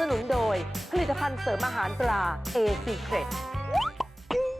สนุนโดย ผลิตภัณฑ์เสริมอาหารตรา A Secret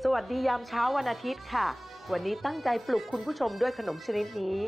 สวัสดียามเช้าวันอาทิตย์ค่ะ วันนี้ตั้งใจปลุกคุณผู้ชมด้วยขนมชนิดนี้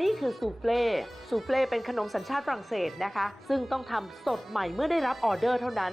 นี่คือซูเฟ่ซูเฟ่เป็นขนมสัญชาติฝรั่งเศสนะคะ ซึ่งต้องทำสดใหม่เมื่อได้รับออเดอร์เท่านั้น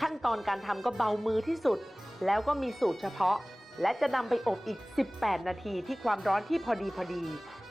ขั้นตอนการทำก็เบามือที่สุด แล้วก็มีสูตรเฉพาะ และจะนำไปอบอีก 18 นาทีที่ความร้อนที่พอดีพอดี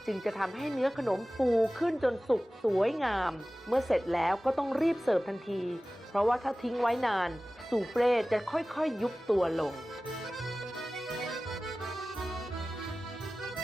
จึงจะทำให้เนื้อขนมฟูขึ้นจนสุกสวยงาม เมื่อเสร็จแล้วก็ต้องรีบเสิร์ฟทันที เพราะว่าถ้าทิ้งไว้นานซูเฟ่จะค่อยๆยุบตัวลง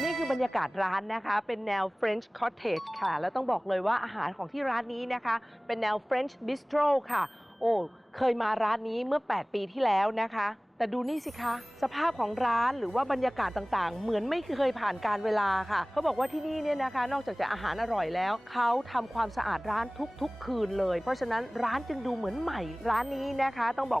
นี่คือบรรยากาศร้านนะคะ เป็นแนว French Cottage ค่ะ แล้วต้องบอกเลยว่าอาหารของที่ร้านนี้นะคะ เป็นแนว French Bistro ค่ะ โอ้ เคยมาร้านนี้เมื่อ 8 ปีที่แล้วนะคะ แต่ดูนี่สิคะ สภาพของร้านหรือว่าบรรยากาศต่างๆ เหมือนไม่เคยผ่านการเวลาค่ะ เขาบอกว่าที่นี่เนี่ยนะคะ นอกจากจะอาหารอร่อยแล้ว เขาทำความสะอาดร้านทุกๆ คืนเลย เพราะฉะนั้นร้านจึงดูเหมือนใหม่ ร้านนี้นะคะ ต้องบอ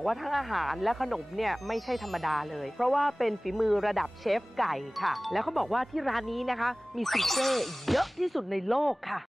กว่าทั้งอาหารและขนมเนี่ยไม่ใช่ธรรมดาเลย เพราะว่าเป็นฝีมือระดับเชฟไก่ค่ะ แล้วเขาบอกว่าที่ร้านนี้นะคะ มีซูเฟ่เยอะที่สุดในโลกค่ะ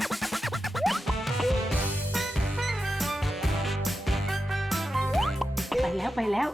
ไปแล้วไปแล้ว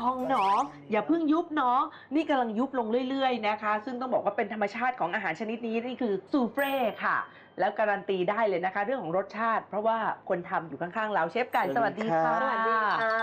พองหนอ อย่าเพิ่งยุบเนาะนี่กำลังยุบลงเรื่อยๆนะคะ ซึ่งต้องบอกว่าเป็นธรรมชาติของอาหารชนิดนี้นี่คือซูเฟ่ค่ะ แล้วการันตีได้เลยนะคะ เรื่องของรสชาติ เพราะว่าคนทำอยู่ข้างๆเราเชฟไก่สวัสดีค่ะสวัสดีค่ะ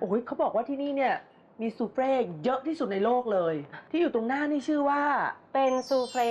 โอ้ยเขาบอกว่าที่นี่เนี่ยมีซูเฟ่เยอะที่สุดในโลกเลย ที่อยู่ตรงหน้านี่ชื่อว่าเป็นซูเฟ่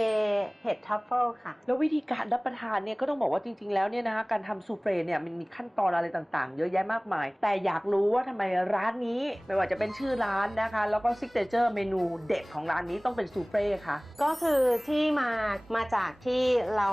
เห็ดทัฟเฟิลค่ะ แล้ววิธีการรับประทานเนี่ยก็ต้องบอกว่าจริง ๆ แล้วเนี่ยนะคะการทำซูเฟ่เนี่ยมันมีขั้นตอนอะไรต่างๆ เยอะแยะมากมาย แต่อยากรู้ว่าทำไมร้านนี้ ไม่ว่าจะเป็นชื่อร้านนะคะ แล้วก็ซิกเนเจอร์เมนูเด็ดของร้านนี้ต้องเป็นซูเฟ่ค่ะก็คือที่มามาจากที่เรา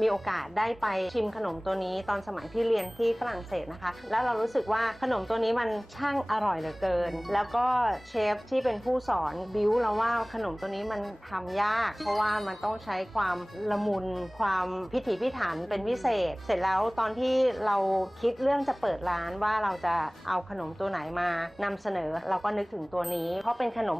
มีโอกาสได้ไปชิมขนมตัวนี้ตอนสมัยที่เรียนที่ฝรั่งเศสนะคะ แล้วเรารู้สึกว่าขนมตัวนี้มันช่างอร่อยเหลือเกิน แล้วก็เชฟที่เป็นผู้สอนบิวเราว่าขนมตัวนี้มันทำยากเพราะว่ามันต้องใช้ความละมุนความพิถีพิถันเป็นพิเศษ เสร็จแล้วตอนที่เราคิดเรื่องจะเปิดร้านว่าเราจะเอาขนมตัวไหนมานำเสนอเราก็นึกถึงตัวนี้ เพราะเป็นขนม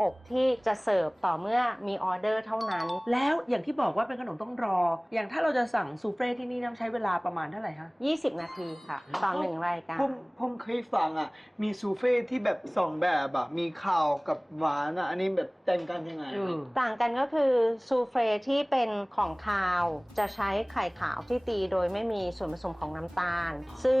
อบที่จะเสิร์ฟต่อเมื่อมีออเดอร์เท่านั้น แล้วอย่างที่บอกว่าเป็นขนมต้องรอ อย่างถ้าเราจะสั่งซูเฟ่ที่นี่ต้องใช้เวลาประมาณเท่าไหร่คะ20 นาทีค่ะต่อหนึ่งรายการผมผมเคยฟังอะมีซูเฟ่ที่แบบสองแบบอะมีข้าวกับหวานอะอันนี้แบบแต่งกันยังไงอืมต่างกันก็คือซูเฟรที่เป็นของคาว จะใช้ไข่ขาวที่ตีโดยไม่มีส่วนผสมของน้ำตาล ซึ่ง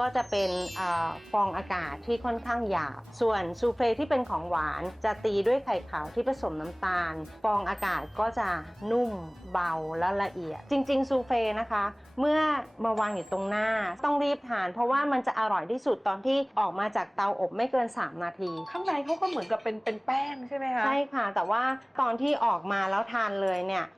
ก็จะเป็นอาฟองอากาศที่ค่อนข้างหยาบ ส่วนซูเฟรที่เป็นของหวานจะตีด้วยไข่ขาวที่ผสมน้ำตาล ฟองอากาศก็จะนุ่มเบาและละเอียด จริง ๆ ซูเฟรนะคะ เมื่อมาวางอยู่ตรงหน้า ต้องรีบทาน เพราะว่ามันจะอร่อยที่สุดตอนที่ออกมาจากเตาอบไม่เกิน 3 นาที ข้างในเขาก็เหมือนกับเป็นเป็นแป้งใช่ไหมคะใช่ค่ะ แต่ว่าตอนที่ออกมาแล้วทานเลยเนี่ย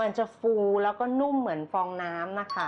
มันจะฟูแล้วก็นุ่มเหมือนฟองน้ำนะคะ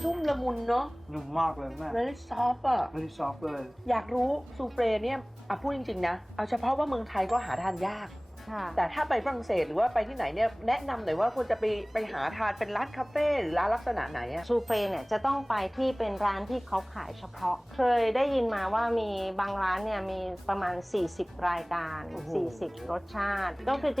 นุ่มละมุนเนาะ นุ่มมากเลยแม่ very soft อะไม่ได้ซอฟเลย อยากรู้ซูเฟรเนี่ยอะพูดจริง ๆ นะ เอาเฉพาะว่าเมืองไทยก็หาทานยาก ค่ะ แต่ถ้าไปฝรั่งเศสหรือว่าไปที่ไหนเนี่ยแนะนำหน่อยว่าควรจะไปไปหาทานเป็นร้านคาเฟ่หรือร้านลักษณะไหนอะซูเฟรเนี่ยจะต้องไปที่เป็นร้านที่เขาขายเฉพาะ เคยได้ยินมาว่ามีบางร้านเนี่ยมีประมาณ 40 รายการ 40 รสชาติ ก็คือจ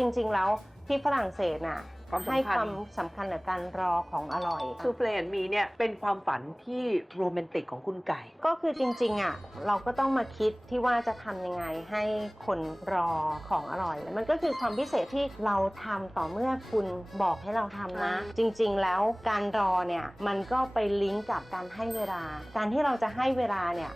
ริง ๆ แล้วที่ฝรั่งเศสน่ะ ความให้สำคัคญวามสำคัญกับการรอของอร่อย ซูเฟรนมีเนี่ยเป็นความฝันที่โรแมนติกของคุณไก่ ก็คือจริงๆอะเราก็ต้องมาคิดที่ว่าจะทำยังไงให้คนรอของอร่อย มันก็คือความพิเศษที่เราทำต่อเมื่อคุณบอกให้เราทำนะ อ่า จริงๆแล้วการรอเนี่ยมันก็ไปลิงก์กับการให้เวลา การที่เราจะให้เวลาเนี่ย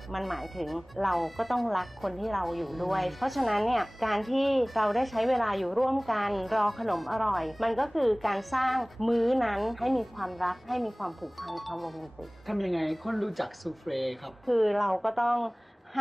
มันหมายถึงเราก็ต้องรักคนที่เราอยู่ด้วย เพราะฉะนั้นเนี่ยการที่เราได้ใช้เวลาอยู่ร่วมกันรอขนมอร่อย มันก็คือการสร้างมื้อนั้นให้มีความรักให้มีความผูกพันความโรแมนติก ทำยังไงคนรู้จักซูเฟ่ครับ คือเราก็ต้อง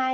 ให้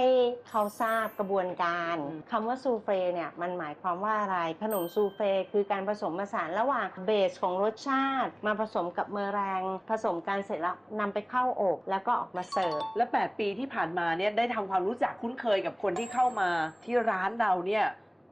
เขาทราบกระบวนการอืมคำว่าซูเฟ่เนี่ยมันหมายความว่าอะไรขนมซูเฟ่คือการผสมผสานระหว่างเบสของรสชาติ มาผสมกับเมอแรง ผสมกันเสร็จแล้วนำไปเข้าอบ แล้วก็ออกมาเสิร์ฟ และ 8 ปีที่ผ่านมาเนี่ยได้ทำความรู้จักคุ้นเคยกับคนที่เข้ามาที่ร้านเราเนี่ย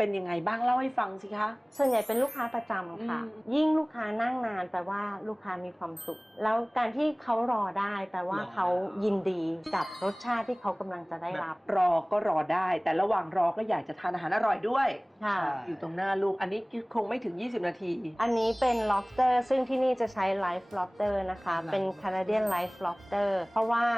เป็นยังไงบ้างเล่าให้ฟังสิคะ ส่วนใหญ่เป็นลูกค้าประจำค่ะ อืมยิ่งลูกค้านั่งนานแปลว่าลูกค้ามีความสุข แล้วการที่เขารอได้แปลว่ารอได้เขายินดีกับรสชาติที่เขากำลังจะได้รับรอก็รอได้ แต่ระหว่างรอก็อยากจะทานอาหารอร่อยด้วย ค่ะอยู่ตรงหน้าลูก อันนี้คงไม่ถึง 20 นาที อันนี้เป็น lobster ซึ่งที่นี่จะใช้ live lobster นะคะ เป็น Canadian live lobster เพราะว่า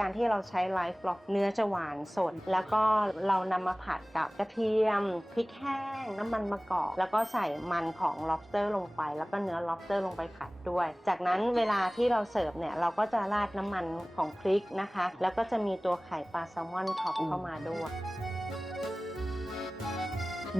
การที่เราใช้ live lobster เนื้อจะหวานสด แล้วก็เรานำมาผัดกับกระเทียมพริกแห้ง น้ำมันมะกอก แล้วก็ใส่มันของ lobster ลงไป แล้วก็เนื้อ lobster ลงไปผัดด้วย จากนั้นเวลาที่เราเสิร์ฟเนี่ยเราก็จะราดน้ำมันของพริกนะคะ แล้วก็จะมีตัวไข่ปลาแซลมอนท็อปเข้ามาด้วย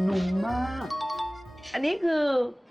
นุ่มมาก อันนี้คือ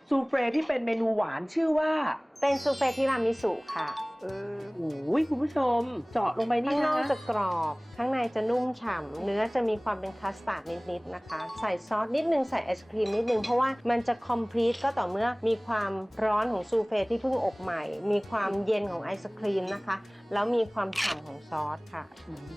ซูเฟรที่เป็นเมนูหวานชื่อว่า เป็นซูเฟ่ทีรามิสุค่ะเออโอ้ยคุณผู้ชม เจาะลงไปนี่ข้างนนะอกจะกรอบ ข้างในจะนุ่มฉ่ำเนื้อจะมีความเป็นคัสตาร์ดนิดๆนะคะ ใส่ซอสนิดนึงใส่ไอศครีมนิดนึง เพราะว่ามันจะคอมพลีทก็ต่อเมื่อมีความร้อนของซูเฟ่ที่เพิ่งอบใหม่ มีความเย็นของไอศครีมนะคะ แล้วมีความฉ่ำของซอสค่ะ อืม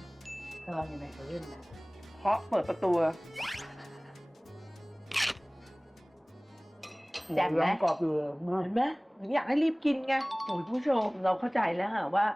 กำลังอยู่ในเซเว่นนะเพราะเปิดประตู แจ่มไหมร้องกรอบอยู่เลยมาก เห็นไหมถึงอยากให้รีบกินไงโอ้ยผู้ชมเราเข้าใจแล้วค่ะว่า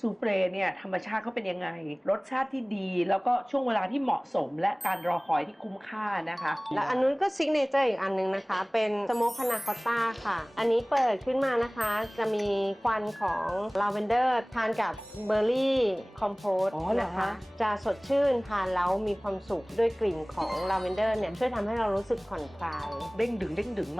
ซูเฟรเนี่ยธรรมชาติเขาเป็นยังไง รสชาติที่ดี แล้วก็ช่วงเวลาที่เหมาะสม และการรอคอยที่คุ้มค่านะคะ แล้วอันนู้นก็ซิกเนเจอร์อีกอันนึงนะคะ เป็นสโมกพานาคอตต้าค่ะ อันนี้เปิดขึ้นมานะคะ จะมีควันของลาเวนเดอร์ทานกับเบอร์รี่คอมโพสอ๋อเหรอนะคะคะ จะสดชื่นทานแล้วมีความสุขด้วยกลิ่นของลาเวนเดอร์เนี่ยช่วยทำให้เรารู้สึกผ่อนคลาย เด้งดึงเด้งดึง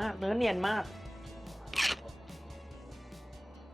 มาก เนื้อเนียนมาก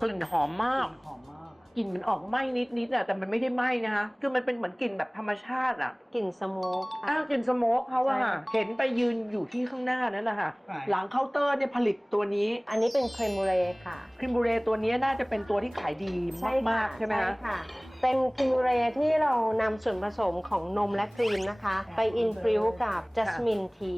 กลิ่นหอมมาก หอมมาก กลิ่นมันออกไหม้นิดๆอะแต่มันไม่ได้ไหม้นะคะ คือมันเป็นเหมือนกลิ่นแบบธรรมชาติอะกลิ่นสโมกอ้าวกลิ่นสโมกเขาอะใช่ค่ะค่ะ เห็นไปยืนอยู่ที่ข้างหน้านั่นแหละค่ะใช่ หลังเคาน์เตอร์เนี่ยผลิตตัวนี้อันนี้เป็นเครมบูเรค่ะ ครีมบูเรตัวนี้น่าจะเป็นตัวที่ขายดีใช่ค่ะมากๆใช่ไหมคะ ค่ะ เป็นครีมบูเรที่เรานำส่วนผสมของนมและครีมนะคะ ไปอินฟิวกับจัสมินที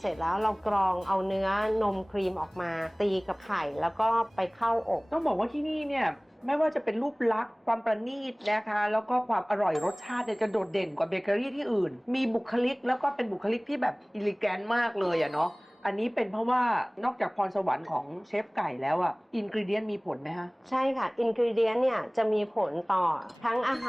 เสร็จแล้วเรากรองเอาเนื้อนมครีมออกมา ตีกับไข่แล้วก็ไปเข้าอบ ต้องบอกว่าที่นี่เนี่ย ไม่ว่าจะเป็นรูปลักษณ์ความประณีตนะคะ แล้วก็ความอร่อยรสชาติเนี่ยจะโดดเด่นกว่าเบเกอรี่ที่อื่น มีบุคลิกแล้วก็เป็นบุคลิกที่แบบอิลิแกนมากเลยอะเนาะ อันนี้เป็นเพราะว่านอกจากพรสวรรค์ของเชฟไก่แล้วอะอินกริเดียนมีผลไหมคะใช่ค่ะอินกริเดียนเนี่ยจะมีผลต่อทั้งอาห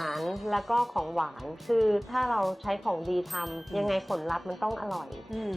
ารแล้วก็ของหวาน คือถ้าเราใช้ของดีทำยังไงผลลัพธ์มันต้องอร่อย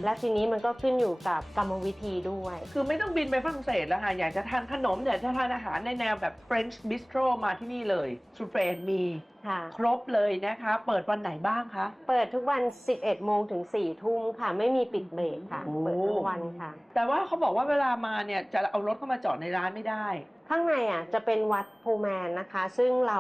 และทีนี้มันก็ขึ้นอยู่กับกรรมวิธีด้วย คือไม่ต้องบินไปฝรั่งเศสแล้วค่ะ อยากจะทานขนมอยากจะทานอาหารในแนวแบบ French Bistro มาที่นี่เลยซูเฟรนมีค่ะ ครบเลยนะคะ เปิดวันไหนบ้างคะ เปิดทุกวัน 11 โมงถึง 4 ทุ่มค่ะ ไม่มีปิดเบรกค่ะ โอ้ เปิดทุกวันค่ะ แต่ว่าเขาบอกว่าเวลามาเนี่ยจะเอารถเข้ามาจอดในร้านไม่ได้ ข้างในอะจะเป็นวัดโพแมนนะคะ ซึ่งเรา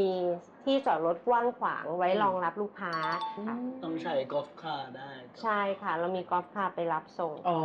มีที่จอดรถกว้างขวางไว้รองรับลูกค้าค่ะ ต้องใช้กอล์ฟคาร์ได้ใช่ค่ะ เรามีกอล์ฟคาร์ไปรับส่ง อ๋อ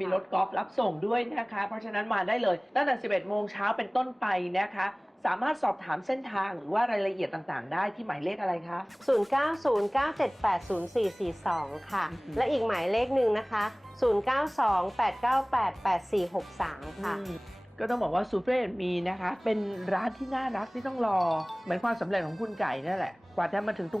มีรถกอล์ฟรับส่งด้วยนะคะ เพราะฉะนั้นมาได้เลย ตั้งแต่ 11 โมงเช้าเป็นต้นไปนะคะ สามารถสอบถามเส้นทางหรือว่ารายละเอียดต่างๆ ได้ที่หมายเลขอะไรคะ 0909780442 ค่ะอืมและอีกหมายเลขหนึ่งนะคะ 0928988463 ค่ะอืมก็ต้องบอกว่าซูเฟรมีนะคะ เป็นร้านที่น่ารักที่ต้องรอ เหมือนความสำเร็จของคุณไก่นั่นแหละ กว่าจะมาถึงตร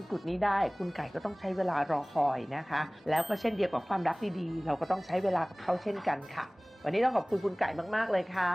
งจุดนี้ได้ คุณไก่ก็ต้องใช้เวลารอคอยนะคะ แล้วก็เช่นเดียวกับความรักดีๆ เราก็ต้องใช้เวลากับเขาเช่นกันค่ะ วันนี้ต้องขอบคุณคุณไก่มากๆเลยค่ะ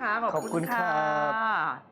ค่ะ ขอบขอบคุคุณณค่ะครับ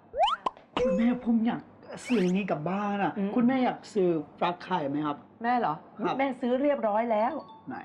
คุณแม่ผมอยากซื้อนี้กลับบ้านอะ อืม คุณแม่อยากซื้อฟักไข่ไหมครับ แม่เหรอ ครับ แม่ซื้อเรียบร้อยแล้ว ไหน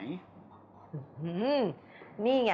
อืมนี่ไง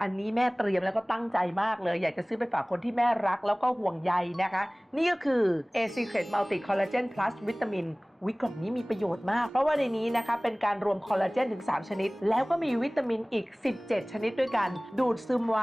อันนี้แม่เตรียมแล้วก็ตั้งใจมากเลย อยากจะซื้อไปฝากคนที่แม่รักแล้วก็ห่วงใยนะคะ นี่ก็คือ A Secret Multi Collagen Plus วิตามิน วิกล่องนี้มีประโยชน์มาก เพราะว่าในนี้นะคะเป็นการรวมคอลลาเจนถึง 3 ชนิด แล้วก็มีวิตามินอีก 17 ชนิดด้วยกัน ดูดซึมไว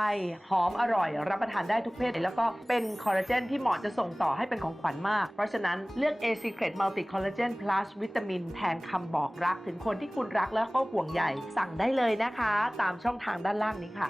หอมอร่อย รับประทานได้ทุกเพศ แล้วก็เป็นคอลลาเจนที่เหมาะจะส่งต่อให้เป็นของขวัญมาก เพราะฉะนั้นเลือก A Secret Multi Collagen Plus วิตามินแทนคำบอกรักถึงคนที่คุณรักแล้วก็ห่วงใยสั่งได้เลยนะคะ ตามช่องทางด้านล่างนี้ค่ะ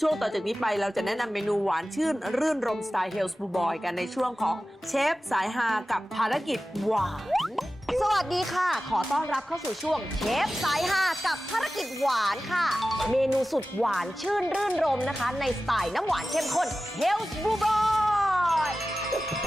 ช่วงต่อจากนี้ไปเราจะแนะนำเมนูหวานชื่น รื่นรมสไตล์เฮลส์บูบอยกันในช่วงของเชฟสายฮากับภารกิจหวาน สวัสดีค่ะ ขอต้อนรับเข้าสู่ช่วงเชฟสายฮากับภารกิจหวานค่ะ เมนูสุดหวานชื่นรื่นรมนะคะ ในสไตล์น้ำหวานเข้มข้น Health Blue Boy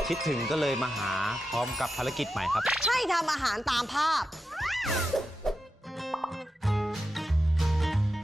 คิดถึงก็เลยมาหาพร้อมกับภารกิจใหม่ครับให้ทำอาหารตามภาพ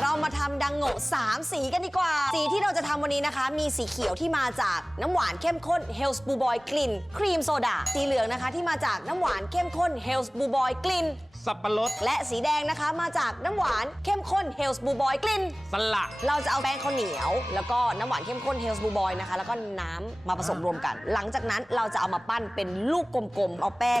เรามาทำดังโง่3สีกันดีกว่า สีที่เราจะทำวันนี้นะคะ มีสีเขียวที่มาจากน้ำหวานเข้มข้นเฮลส์บูบอยกลิ่น ครีมโซดา สีเหลืองนะคะที่มาจากน้ำหวานเข้มข้นเฮลส์บูบอยกลิ่น สับปะรด และสีแดงนะคะมาจากน้ำหวานเข้มข้น h e l l s Blue Boy กลิ่น สละ เราจะเอาแป้งข้าวเหนียว แล้วก็น้ำหวานเข้มข้น h e l l s Blue Boy นะคะ แล้วก็น้ำมาผสมรวมกัน หลังจากนั้นเราจะเอามาปั้นเป็นลูกกลมๆ เอาแป้ง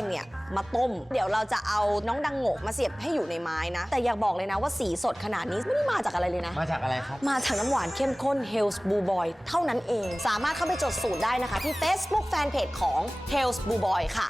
เนี่ยมาต้ม เดี๋ยวเราจะเอาน้องดังโงกมาเสียบให้อยู่ในไม้นะ แต่อยากบอกเลยนะว่าสีสดขนาดนี้ไม่ได้มาจากอะไรเลยนะ มาจากอะไรครับ มาจากน้ำหวานเข้มข้น h e l l s Blue Boy เท่านั้นเอง สามารถเข้าไปจดสูตรได้นะคะ ที่ Facebook Fanpage ของ h e l l s Blue Boy ค่ะ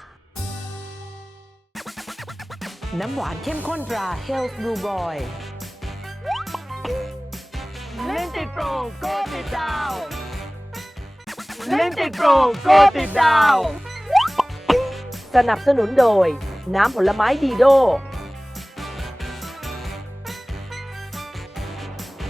น้ำหวานเข้มข้นตรา Health Blue Boy เล่นติดโปรโกติดดาว เล่นติดโปรโกติดดาว สนับสนุนโดย น้ำผลไม้ดีโด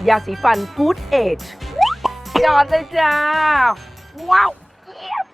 ยาสีฟันฟู้ดเอจจอดเลยจ้า ว้าวเอี๊ยบ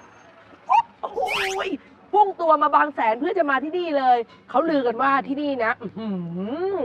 โอ้โหย พุ่งตัวมาบางแสนเพื่อจะมาที่นี่เลย เขาลือกันว่าที่นี่นะอื้อหือ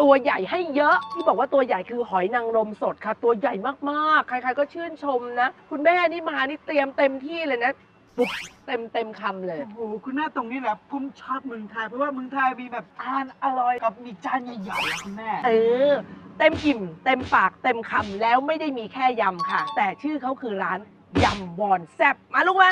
ตัวใหญ่ให้เยอะ ที่บอกว่าตัวใหญ่คือหอยนางรมสดค่ะ ตัวใหญ่มากๆ ใครๆก็ชื่นชมนะ คุณแม่นี่มานี่เตรียมเต็มที่เลยนะปุ๊บเต็มเต็มคำเลย โอ้โหคุณแม่ตรงนี้แหละผมชอบเมืองไทย เพราะว่าเมืองไทยมีแบบทานอร่อยกับมีจานใหญ่ๆอะคุณแม่ เออ เต็มอิ่ม เต็มปากเต็มคำแล้วไม่ได้มีแค่ยำค่ะ แต่ชื่อเขาคือร้านยำวอนแซบมาลูกมา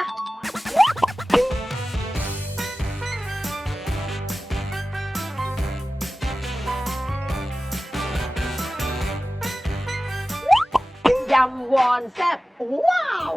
วอนแซบว้าว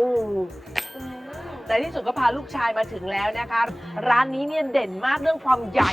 แต่ที่สุดก็พาลูกชายมาถึงแล้วนะคะ ร้านนี้เนี่ยเด่นมากเรื่องความใหญ่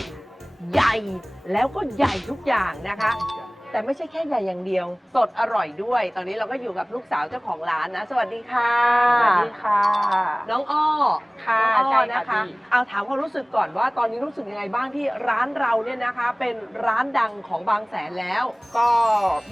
ใหญ่แล้วก็ใหญ่ทุกอย่างนะคะ แต่ไม่ใช่แค่ใหญ่อย่างเดียว สดอร่อยด้วย ตอนนี้เราก็อยู่กับลูกสาวเจ้าของร้านนะ สวัสดีค่ะ สวัสดีค่ะ น้องอ้อค่ะน้องอ้อใช่นะค่ะคะพี่เอาถามความรู้สึกก่อนว่าตอนนี้รู้สึกยังไงบ้างที่ร้านเราเนี่ยนะคะ เป็นร้านดังของบางแสนแล้ว ก็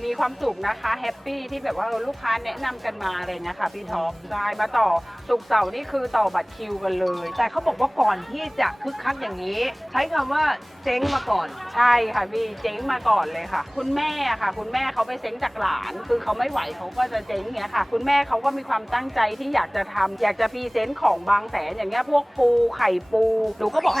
มีความสุขนะคะแฮปปี้ที่แบบว่าเออลูกค้าแนะนำกันมาอะไรเงี้ยค่ะพี่ท็อปได้มาต่อสุกร์เสาร์นี่คือต่อบัตรคิวกันเลย แต่เขาบอกว่าก่อนที่จะคึกคักอย่างนี้ ใช้คำว่าเจ๊งมาก่อน ใช่ค่ะพี่เจ๊งมาก่อนเลยค่ะ คุณแม่ม่ค่ะ คุณแม่เขาไปเซ้งจากหลาน คือเขาไม่ไหวเขาก็จะเจ๊งเงี้ยค่ะ คุณแม่เขาก็มีความตั้งใจที่อยากจะทำอยากจะพรีเซนต์ของบางแสนอย่างเงี้ยพวกปูไข่ปูหนูก็บอกใ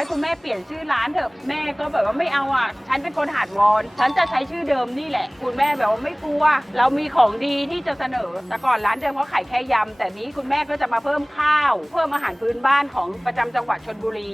ห้คุณแม่เปลี่ยนชื่อร้านเถอะแม่ก็แบบว่าไม่เอาอะฉันเป็นคนหาดวอน ฉันจะใช้ชื่อเดิมนี่แหละ คุณแม่แบบว่าไม่กลัว เรามีของดีที่จะเสนอแต่ก่อนร้านเดิมเขาขายแค่ยำแต่นี้คุณแม่ก็จะมาเพิ่มข้าว เพิ่มอาหารพื้นบ้านของประจำจังหวัดชนบุรี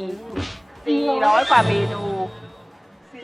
400กว่าเมนู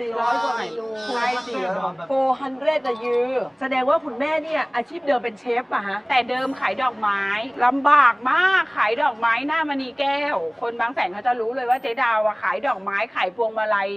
400กว่าเมนูใช่400 400อะยูแสดงว่าคุณแม่เนี่ยอาชีพเดิมเป็นเชฟป่ะฮะ แต่เดิมขายดอกไม้ลำบากมากขายดอกไม้หน้ามณีแก้ว คนบางแสนเขาจะรู้เลยว่าเจ๊ดาวอะขายดอกไม้ขายพวงมาลัย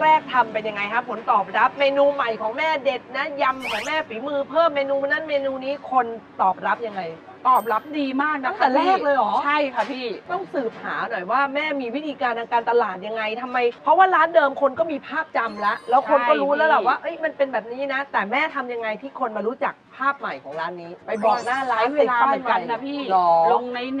แรกๆทำเป็นยังไงฮะผลตอบรับ เมนูใหม่ของแม่เด็ดนะยำของแม่ฝีมือเพิ่มเมนูนั้นเมนูนี้คนตอบรับยังไง ตอบรับดีมากนะคะตั้งแต่แรกเลยเหรอ ใช่ค่ะพี่ ต้องสืบหาหน่อยว่าแม่มีวิธีการทางการตลาดยังไงทำไม เพราะว่าร้านเดิมคนก็มีภาพจำแล้วแล้วคนก็รู้แล้วแหละใช่ว่าเอ้ยมันเป็นแบบนี้นะ แต่แม่ทำยังไงที่คนมารู้จักภาพใหม่ของร้านนี้ ไปบอกหน้าร้านใช้เวลาติดป้ยเป็นวันนะพี่ หรอ ลงในเ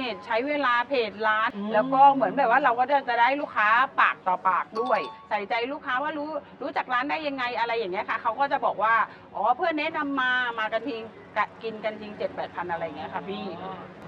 น็ตใช้เวลาเพจร้าน อืม แล้วก็เหมือนแบบว่าเราก็จะจะได้ลูกค้าปากต่อปากด้วย ใส่ใจลูกค้าว่ารู้รู้จักร้านได้ยังไงอะไรอย่างเงี้ยค่ะเขาก็จะบอกว่าอ๋อเพื่อนแนะนำมามากันที กะกินกันทีเจ็ดแปดพันอะไรอย่างเงี้ยค่ะพี่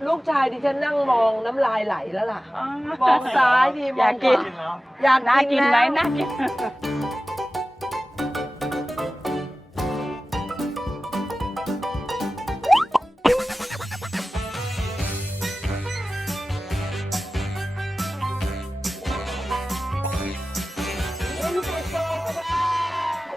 ลูกชายดิฉันนั่งมองน้ำลายไหลแล้วล่ะามองซ้ายดีมอยาองกขกิน วาอยากน่ากินไหมแล้วน่ากิน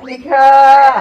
นี่ค่ะ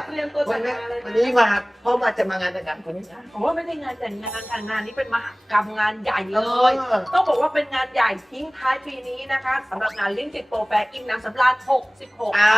เตรียมตัววัแต่นงนี้งานเลย วันนี้มาพ่อมาจะมางานแต่งงานคุณนี่นะผมว่าไม่ได้งานแต่งงานค่ะงานนี้เป็นมหกรรมงานใหญ่เลยเออต้องบอกว่าเป็นงานใหญ่ทิ้งท้ายปีนี้นะคะสำหรับงานลิ้นติดโปรแฟร์อิ่มน้ำสำราญ66อ่า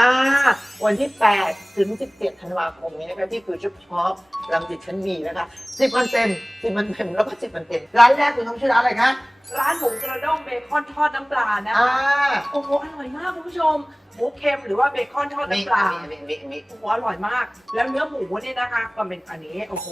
วันที่ 8 ถึง 17 ธันวาคมนี้นะคะที่ฟิวเจอร์ช็อปลังสิตชั้นบีนะคะ10วันเต็ม10วันเต็มแล้วก็10วันเต็มร้านแรกคุณต้องชื่อร้านอะไรคะร้านหมูกระด้งเบคอนทอดน้ำปลานะอ่าคะโอ้โหอร่อยมากคุณผู้ชม หมูเค็มหรือว่าเบคอนทอดมีน้ำปลามีมีมีโอ้โหอร่อยมาก แล้วเนื้อหมูเนี่ยนะคะก็เป็นอันนี้โอ้โห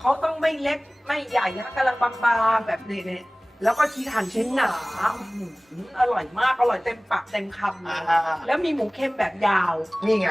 เขาต้องไม่เล็กไม่ใหญ่นะคะกำลังบางๆแบบนี้เนี่ยแล้วก็ชิ้นหั่นชิ้นหนาอื้อหืออร่อยมากอร่อยเต็มปากเต็มคำเลยอ่าแล้วมีหมูเค็มแบบยาวนี่ไง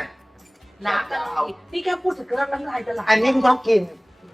น้ำกะทินี่แค่พูดถึงเครื่องน้ำลายจะไหลอันนี้คุณท็อปกิน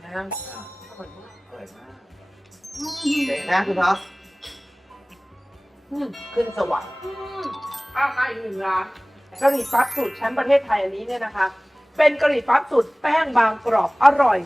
นะอร่อยมากอร่อยมากเด็กนะคุณท็อปอืมขึ้นสวรรค์ อืมอะมาอีกหนึ่งร้านกะหรี่ปั๊บสูตรแชมป์ประเทศไทยอันนี้เนี่ยนะคะ เป็นกะหรี่ปั๊บสูตรแป้งบางกรอบอร่อย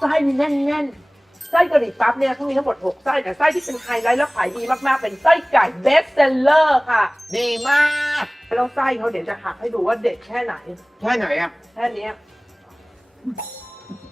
ไส้แน่นๆไส้กะหรี่ปั๊บเนี่ยเขามีทั้งหมด6ไส้แต่ไส้ที่เป็นไฮไลท์และขายดีมากๆเป็นไส้ไก่เบสเซลเลอร์ค่ะดีมากแล้วไส้เขาเดี๋ยวจะหักให้ดูว่าเด็ดแค่ไหนแค่ไหนอะแค่เนี้ย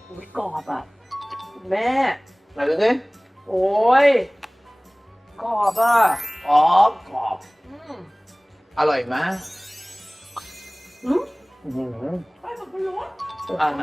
อุ้ยกรอบอะแม่ ไหนดูสิโอ้ยกรอบอะ อ๋อกรอบ อืม อร่อยมากอืม อื้อหือไม่มันก็รู้อะ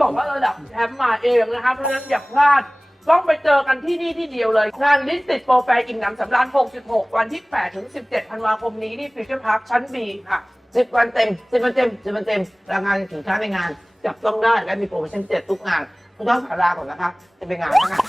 บอกว่าระดับแชมป์มาเองนะคะเพราะฉะนั้นอย่าพลาด ต้องไปเจอกันที่นี่ที่เดียวเลยงานลิสติดโปรแฟร์อิ่มหนำสำราญ 66 วันที่ 8 ถึง 17 ธันวาคมนี้ที่ฟิวเจอร์พาร์คชั้น B ค่ะ สิบวันเต็มสิบวันเต็มสิบวันเต็มรายงานสินค้าในงาน จับต้องได้และมีโปรโมชั่นเจ็ดทุกงานคุณต้องขอลาก่อนนะคะ จะไปงานแล้วค่ะ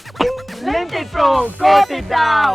เล่นติดโปรโกติดดาว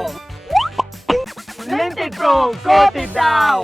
เล่นติดโปรโกติดดาว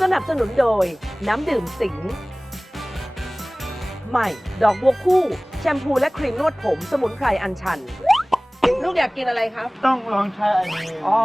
สนับสนุนโดย น้ำดื่มสิงใหม่ ดอกบัวคู่ แชมพูและครีมนวดผมสมุนไพรอัญชัน ลูกอยากกินอะไรครับ ต้องลองใช้อันนี้อ๋อ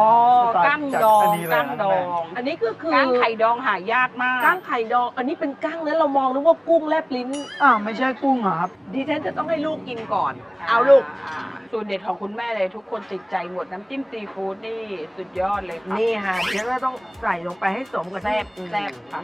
สไตล์กั้งดองจัดอันนี้เลยกั้งดอง อันนี้ก็คือกั้งไข่ดองหายากมากกั้งไข่ดอง อันนี้เป็นกั้งนั้นเรามองนึกว่ากุ้งแลบลิ้นอ้าวไม่ใช่กุ้งเหรอครับ ดิฉันจะต้องให้ลูกกินก่อน เอาลูก สูตรเด็ดของคุณแม่เลยทุกคนติดใจหมดน้ำจิ้มซีฟู้ดนี่สุดยอดเลยค่ะนี่ค่ะเดี๋ยวเราต้องใส่ลงไปให้สมกับแซ่บที่แซ่บค่ะ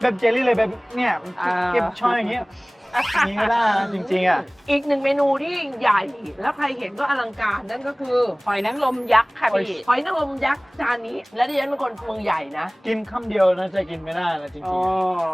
แบบเจลลี่เลยแบบเนี่ยอ่า เก็บช้อนอย่างเงี้ย อย่างนี้ก็ได้นะจริงๆอะ อีกหนึ่งเมนูที่ใหญ่แล้วใครเห็นก็อลังการนั่นก็คือหอยนางรมยักษ์ค่ะพี่ หอยนางรมยักษ์จานนี้ และดิฉันเป็นคนมือใหญ่นะ กินคำเดียวนะจะกินไม่ได้นะจริง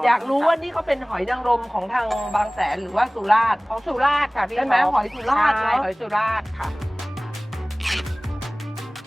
อยากรู้ว่านี่เขาเป็นหอยนางรมของทางบางแสนหรือว่าสุราษฎร์ของสุราษฎร์ค่ะพี่ใช่ไหมท็ปหอยสุราษฎร์ใช่เนอะหอยสุราษฎร์ค่ะๆ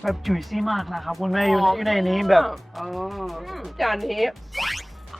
แบบจุยซี่มากนะครับคุณแม่อยู่หอมอยู่ในนี้แบบอืมจานนี้ใค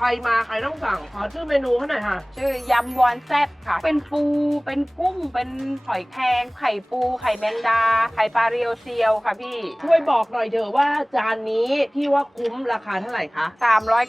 รมาใครต้องสั่งขอชื่อเมนูเขาหน่อยค่ะ ชื่อยำวอนแซ่บค่ะ เป็นปู เป็นกุ้ง เป็นหอยแครงไข่ปู ไข่แมงดา ไข่ปลาเรียวเซียวค่ะพี่ ช่วยบอกหน่อยเถอะว่าจานนี้ที่ว่าคุ้มราคาเท่าไหร่คะ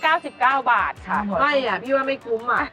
399 บาทค่ะ ไม่อะ พี่ว่าไม่คุ้มอะ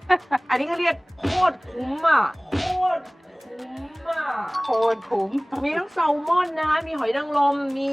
อันนี้เขาเรียกโคตรคุ้มอะ โคตรคุ้มอะ โคตรคุ้มมีทั้งแซลมอนนะคะ มีหอยนางรม มี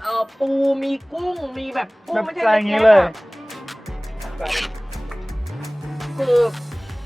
เอ่อปู มีกุ้ง มีแบบกุ้แบงบไม่ใช่ใจอย่างเล็นี้กๆเลยอะ คือ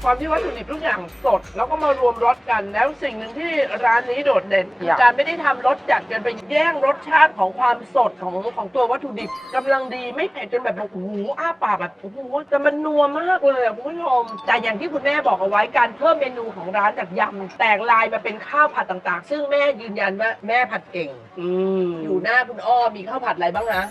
ความที่วัตถุดิบทุกอย่างสด แล้วก็มารวมรสกัน แล้วสิ่งหนึ่งที่ร้านนี้โดดเด่นคือการไม่ได้ทำรสจัดกันไปแย่งรสชาติของความสดของของตัววัตถุดิบกำลังดีไม่เผ็ดจนแบบโอ้โหอ้าปากแบบโอ้โหแต่มันนัวมากเลยอะคุณผู้ชมแต่อย่างที่คุณแม่บอกเอาไว้การเพิ่มเมนูของร้านจากยำแตกลายมาเป็นข้าวผัดต่างๆ ซึ่งแม่ยืนยันว่าแม่ผัดเก่ง อืมอยู่หน้าคุณอ้อมีข้าวผัดอะไรบ้างนะ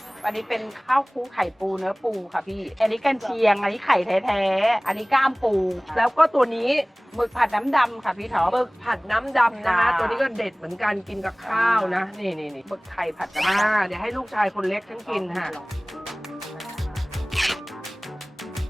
อันนี้เป็นข้าวคลุกไข่ปูเนื้อปูค่ะพี่ อันนี้กันเชียง อันนี้ไข่แท้ๆ อันนี้กล้ามปู แล้วก็ตัวนี้หมึกผัดน้ำดำค่ะพี่ท็อป หมึกผัดน้ำดำนะคะ ค่ะ ตัวนี้ก็เด็ดเหมือนกันกินกับข้าวนะ นี่นี่นี่หมึกไข่ผัดน้ำอ่าดำเดี๋ยวให้ลูกชายคนเล็กฉันกินค่ะ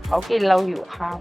เขากินเราหิวข้าว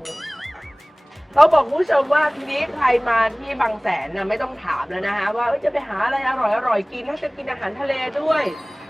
เราบอกคุณผู้ชมว่าทีนี้ใครมาที่บางแสนนะไม่ต้องถามแล้วนะคะว่าเอ้ยจะไปหาอะไรอร่อยอร่อยกินถ้าจะกินอาหารทะเลด้วย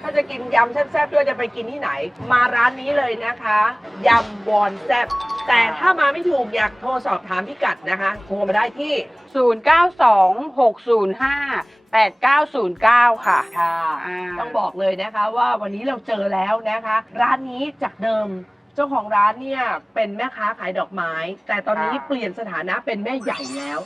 ถ้าจะกินยำแซ่บๆด้วยจะไปกินที่ไหน มาร้านนี้เลยนะคะยำวอนแซ่บ แต่ถ้ามาไม่ถูกอยากโทรสอบถามพิกัดนะคะ โทรมาได้ที่ 0926058909 ค่ะ ค่ะ อ่า ต้องบอกเลยนะคะว่าวันนี้เราเจอแล้วนะคะ ร้านนี้จากเดิมเจ้าของร้านเนี่ยเป็นแม่ค้าขายดอกไม้ แต่ตอนนี้ค่ะ เปลี่ยนสถานะเป็นแม่ใหญ่แล้ว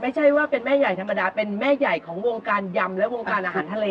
ไม่ใช่ว่าเป็นแม่ใหญ่ธรรมดา เป็นแม่ใหญ่ของวงการยำและวงการอาหารทะเล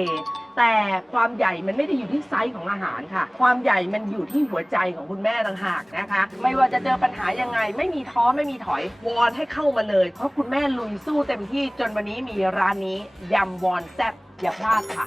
แต่ความใหญ่มันไม่ได้อยู่ที่ไซส์ของอาหารค่ะ ความใหญ่มันอยู่ที่หัวใจของคุณแม่ต่างหากนะคะ ไม่ว่าจะเจอปัญหายังไง ไม่มีท้อไม่มีถอยวอนให้เข้ามาเลย เพราะคุณแม่ลุยสู้เต็มที่จนวันนี้มีร้านนี้ยำวอนแซ่บอย่าพลาดค่ะ